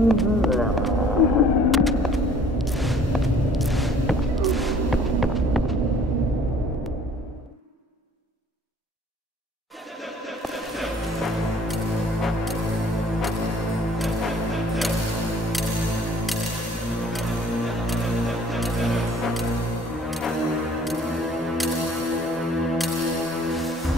嗯自